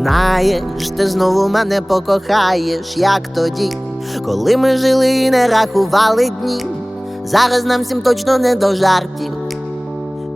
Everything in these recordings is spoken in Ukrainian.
Знаєш, ти знову мене покохаєш, як тоді, коли ми жили і не рахували дні. Зараз нам всім точно не до жартів.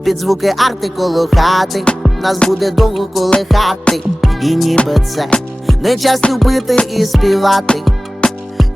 Під звуки арти коло хати, нас буде довго колихати. І ніби це не час любити і співати.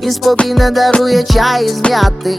І спокій не дарує чай з м'яти.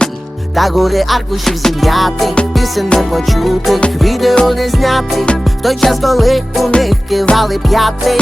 Та гори аркушів зім'яти, пісень не почутих, відео не знятих. В той час, коли у них кивали п'яти,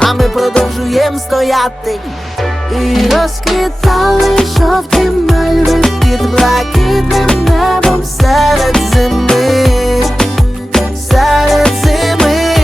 а ми продовжуємо стояти. І розквітали жовті мальви під блакитним небом серед зими, серед зими.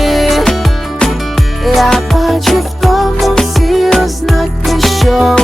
Я бачу в тому всі ознаки, що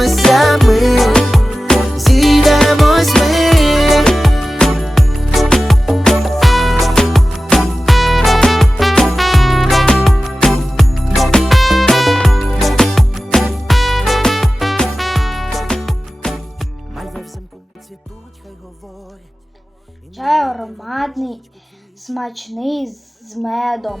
Чай ароматний, смачний з медом.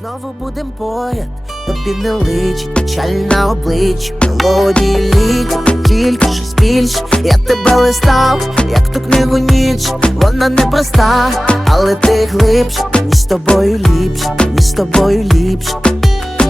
Знову будем поряд, тобі не личить печаль на обличчі, мелодії літ, тільки щось більше. Я тебе листав, як ту книгу ніч, вона непроста, але ти глибше, мені з тобою ліпше, мені з тобою ліпше.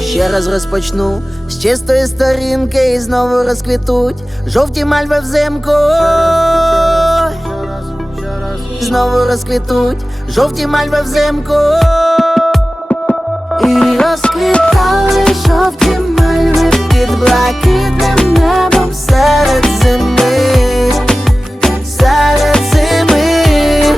Ще раз розпочну з чистої сторінки і знову розквітуть жовті мальви взимку. Знову розквітуть жовті мальви взимку.